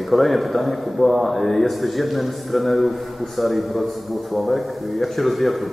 Kolejne pytanie, Kuba. Y, Jesteś jednym z trenerów Husarii Włocławek. Y, Jak się rozwija klub?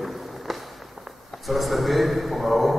Coraz lepiej, pomału.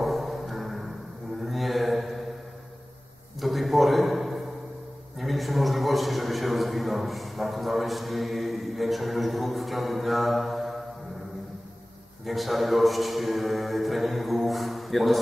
Mm, Nie, do tej pory nie mieliśmy możliwości, żeby się rozwinąć. Mam tu na myśli większą ilość grup w ciągu dnia, mm, większa ilość e, treningów.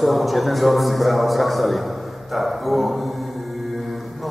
Słowem, jednym słowem brak, brak sali. Tak, było, yy, no,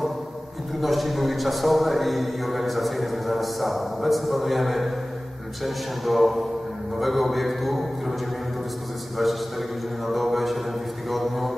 i trudności były i czasowe i, i organizacyjne związane z salą. Obecnie planujemy mm, przejście do mm, nowego obiektu, który będziemy mieli do dyspozycji 24 godziny na dobę, 7 dni w tygodniu.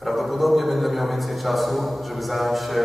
Prawdopodobnie będę miał więcej czasu, żeby zająć się,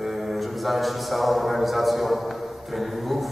yy, żeby zająć się całą organizacją treningów.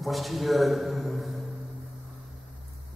Właściwie mm,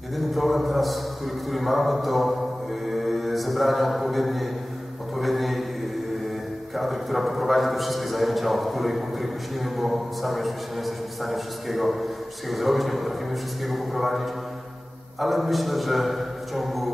Jedyny problem teraz, który, który mamy, to yy, zebranie odpowiedniej, odpowiedniej kadry, która poprowadzi te wszystkie zajęcia, o których, o myślimy, bo sami oczywiście nie jesteśmy w stanie wszystkiego, wszystkiego zrobić, nie potrafimy wszystkiego poprowadzić, ale myślę, że w ciągu,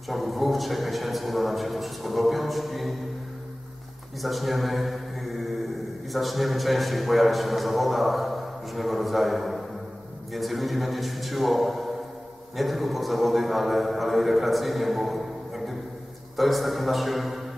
w ciągu dwóch, trzech miesięcy uda nam się to wszystko dopiąć i, i zaczniemy, yy, i zaczniemy częściej pojawiać się na zawodach różnego rodzaju. Więcej ludzi będzie ćwiczyło nie tylko pod zawody, ale, ale i rekreacyjnie, bo to jest takim naszym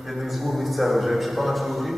jednym z głównych celów, żeby przekonać ludzi,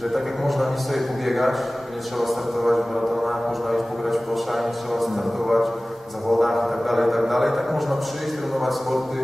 że tak jak można iść sobie pobiegać, nie trzeba startować w maratonach, można iść pograć w kosza, nie trzeba startować w zawodach i tak dalej, i tak dalej. Tak można przyjść, trenować sporty,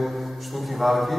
sztuki walki,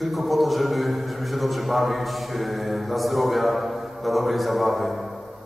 tylko po to, żeby, żeby się dobrze bawić, yy, dla zdrowia, dla dobrej zabawy.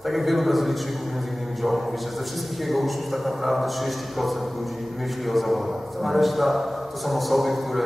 Tak jak wielu Brazylijczyków, między innymi John, mówi, że ze wszystkich jego uczniów tak naprawdę 30% ludzi myśli o zawodach. Cała reszta to są osoby, które,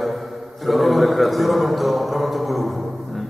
które, Robią które robią, to, robią to po lubiu.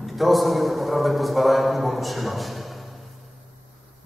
I te osoby tak naprawdę pozwalają klubom utrzymać się.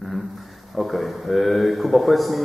Mhm. Okej. Y, Kuba, powiedz mi,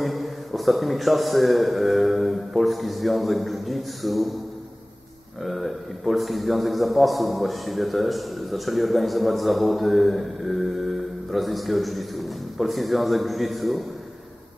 ostatnimi czasy y, Polski Związek Jiu-Jitsu y, i Polski Związek Zapasów właściwie też zaczęli organizować zawody y, brazylijskiego Jiu-Jitsu. Polski Związek Jiu-Jitsu,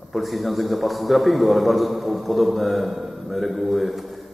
a Polski Związek Zapasów Grapplingu, ale bardzo po, podobne reguły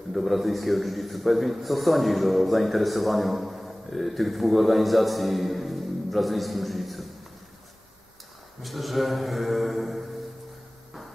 do brazylijskiego Jiu-Jitsu. Powiedz mi, co sądzisz o zainteresowaniu y, tych dwóch organizacji brazylijskim Jiu-Jitsu? Myślę, że, yy,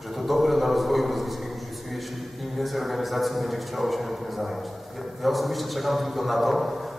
że to dobre dla rozwoju brazylijskiego jiu-jitsu, jeśli im więcej organizacji będzie chciało się tym zająć. Ja, ja osobiście czekam tylko na to,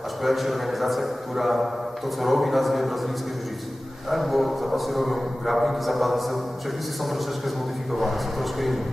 aż pojawi się organizacja, która to, co robi, nazwie brazylijskie jiu-jitsu. Tak? Bo zapasy robią grappling zapasy, przepisy są troszeczkę zmodyfikowane, są troszkę inne.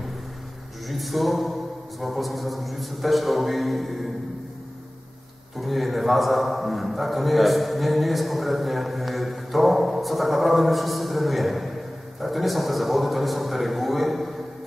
Jiu-jitsu, Związek Polski Związek Jiu-Jitsu też robi yy, turnieje Nevaza, Mhm. tak? To nie jest, nie, nie jest konkretnie y, to, co tak naprawdę my wszyscy trenujemy. Tak? To nie są te zawody, to nie są te reguły,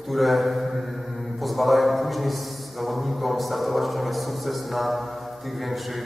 które mm, pozwalają później z- zawodnikom startować, osiągać sukces na tych większych,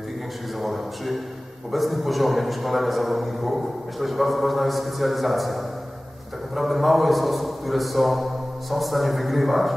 y, tych większych zawodach. Przy obecnym poziomie szkolenia zawodników myślę, że bardzo ważna jest specjalizacja. Tak naprawdę mało jest osób, które są, są w stanie wygrywać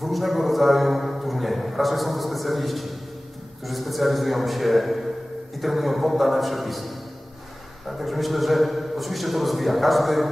w różnego rodzaju turniejach. Raczej są to specjaliści, którzy specjalizują się i trenują pod dane przepisy. Tak, także myślę, że oczywiście to rozwija. Każdy, mm,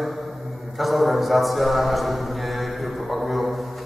każda organizacja, każde turnieje, które propagują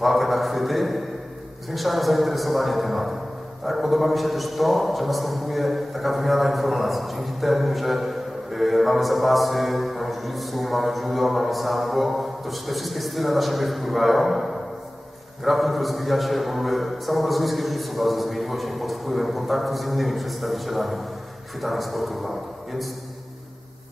walkę na chwyty, zwiększają zainteresowanie tematem. Tak? Podoba mi się też to, że następuje taka wymiana informacji. Dzięki temu, że y, mamy zapasy, mamy jiu-jitsu, mamy judo, mamy sambo, to te wszystkie style na siebie wpływają. Grappling rozwija się, w ogóle samo brazylijskie jiu-jitsu bardzo zmieniło się pod wpływem kontaktu z innymi przedstawicielami chwytanych sportów walki. Więc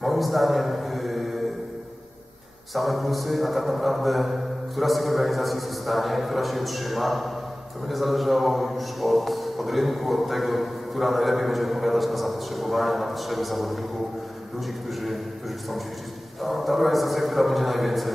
moim zdaniem yy, same plusy, a tak naprawdę która z tych organizacji zostanie, która się utrzyma, to będzie zależało już od, od rynku, od tego, która najlepiej będzie odpowiadać na zapotrzebowanie, na potrzeby zawodników, ludzi, którzy, którzy chcą ćwiczyć. Ta, ta organizacja, która będzie najwięcej,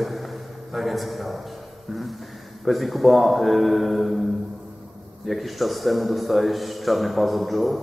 najwięcej dawać. Mhm. Powiedz mi Kuba, y, jakiś czas temu dostałeś czarny pas od Joe.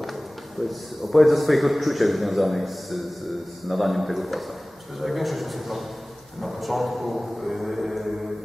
Powiedz, opowiedz o swoich odczuciach związanych z, z, z nadaniem tego pasa. Myślę, że jak większość osób na, na początku yy,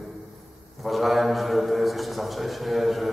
uważałem, że to jest jeszcze za wcześnie, że,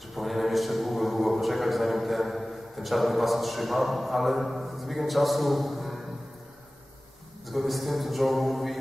że powinienem jeszcze długo, długo poczekać, zanim ten, ten czarny pas otrzymam, ale z biegiem czasu, mm, zgodnie z tym, co Joe mówi,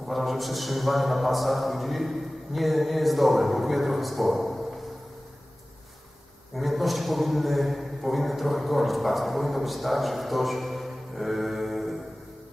uważam, że przytrzymywanie na pasach ludzi nie, nie jest dobre, blokuje trochę sporo. umiejętności powinny, powinny trochę gonić pas. Nie powinno być tak, że ktoś yy,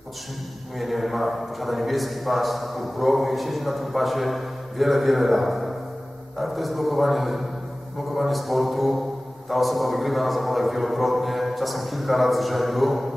otrzymuje, nie wiem, ma, posiada niebieski pas, purpurowy i siedzi na tym pasie wiele, wiele lat. Tak? To jest blokowanie, blokowanie sportu. Ta osoba wygrywa na zawodach wielokrotnie, czasem kilka lat z rzędu.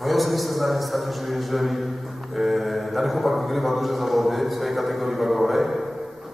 Moje osobiste zdanie jest takie, że jeżeli yy, dany chłopak wygrywa duże zawody w swojej kategorii wagowej,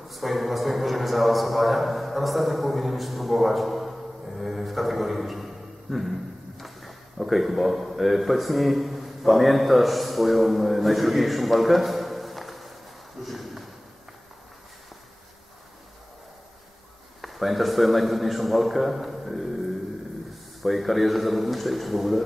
w swoim, na swoim poziomie zaawansowania, a następnie powinien już spróbować yy, w kategorii wyżej. Mhm. Okej, Kuba. E, powiedz mi, pamiętasz swoją e, najtrudniejszą walkę? Pamiętasz swoją najtrudniejszą walkę e, w swojej karierze zawodniczej, czy w ogóle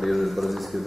karierze z brazylijskiej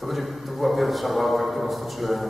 To, będzie, to była pierwsza walka, którą stoczyłem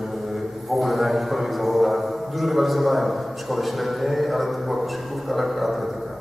yy, w ogóle na jakichkolwiek zawodach. Dużo rywalizowałem w szkole średniej, ale to była koszykówka, lekka atletyka.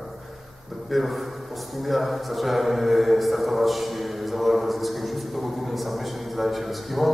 Dopiero po studiach zacząłem yy, startować yy, w zawodach brazylijskiego jiu To był turniej submission, zdaje się, Eskimo.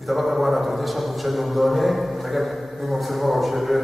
I ta walka była najtrudniejsza, bo wszedłem do niej, tak jakbym obserwował siebie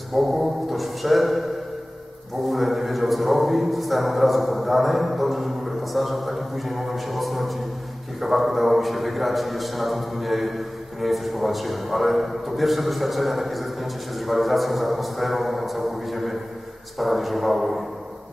z boku, później mogłem się osnąć i kilka walk udało mi się wygrać i jeszcze na tym turnieju, turnieju coś powalczyłem, ale to pierwsze doświadczenie, takie zetknięcie się z rywalizacją, z atmosferą, no, całkowicie mnie sparaliżowało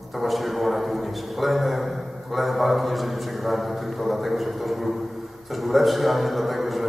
i to właściwie było najtrudniejsze. Kolejne, kolejne walki, jeżeli przegrywałem, to tylko dlatego, że ktoś był, ktoś był lepszy, a nie dlatego, że,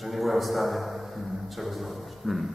że nie byłem w stanie czego zrobić. Hmm.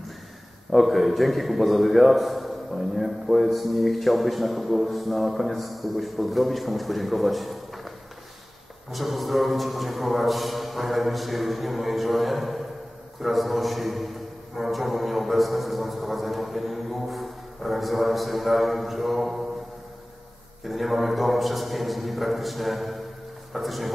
Okej, dzięki Kuba za wywiad. Fajnie. Powiedz mi, chciałbyś na kogoś, na koniec kogoś pozdrowić, komuś podziękować? Muszę pozdrowić i podziękować mojej najbliższej rodzinie, mojej żonie,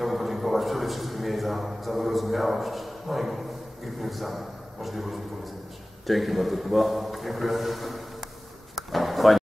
chciałbym podziękować przede wszystkim jej za, za wyrozumiałość, no i Gripniuk za możliwość wypowiedzenia się. Dzięki bardzo Kuba. Dziękuję.